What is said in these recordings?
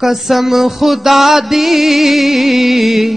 قسم خدا دی،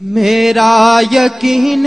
میرا یقین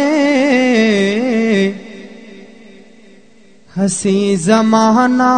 ہسی زمانہ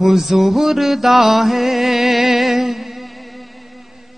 حضور دا ہے۔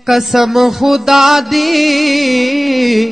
قسم خدا دی،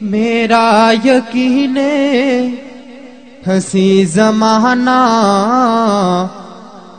میرا یقین ہسی زمانہ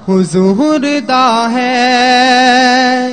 حضور دا ہے۔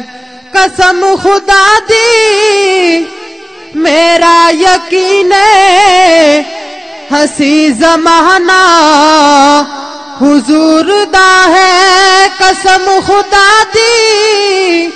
قسم خدا دی، میرا یقین ہنسی زمانہ حضور دا ہے۔ قسم خدا دی،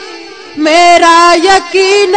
میرا یقین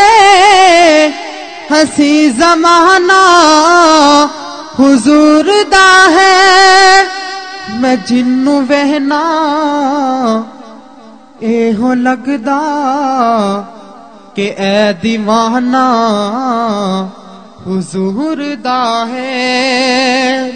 ہنسی زمانہ حضور دا ہے۔ میں جنو وہنا اے ہو لگدا کہ اے دیوانہ حضور دا ہے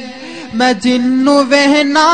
میں جنو وہنا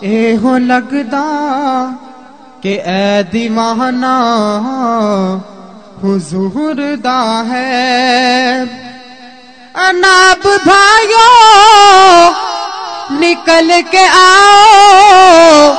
اے ہو لگدا کہ اے دیوانہ حضور دا ہے اناب بھائیو نکل کے آؤ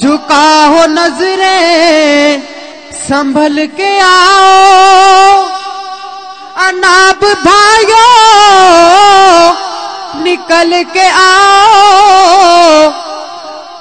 جھکا ہو نظریں، سنبھل کے آؤ۔ اناب بھائیو، نکل کے آؤ۔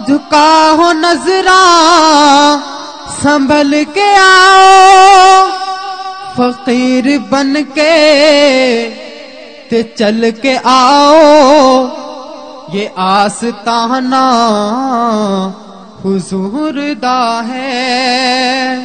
جھکا ہو نظراں سنبھل کے آؤ۔ فقیر بن کے تے چل کے آؤ۔ یہ آستانہ حضور دا ہے۔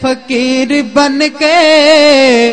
فقیر بن کے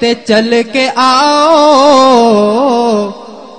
تے چل کے آؤ۔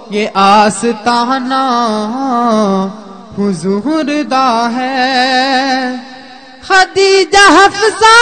یہ آستانہ حضور دا ہے۔ خدیجہ حفظہ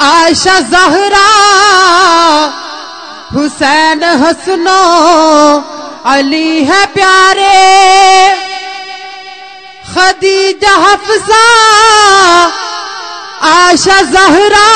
عائشہ زہرا، حسین حسنو علی ہے پیارے، خدیجہ حفظہ عائشہ زہرا،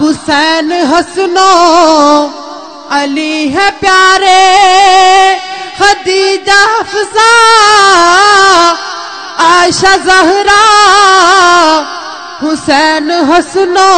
حسین حسنو، علی ہے پیارے، خدیجہ حفظہ عائشہ زہرا، حسین حسنو،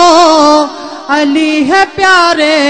علی ہے پیارے۔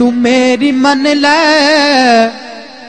تو میری من لے،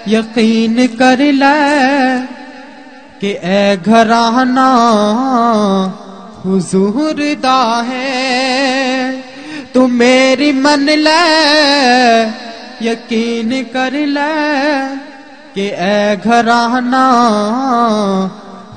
یقین کر لے کہ اے گھرانا حضور دا ہے تو میری من لے، یقین کر لے کہ اے گھرانا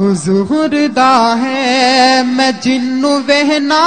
حضور دا ہے میں جنو وہنا،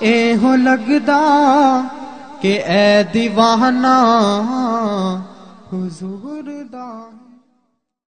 اے ہو لگدا کہ اے دیوانہ حضور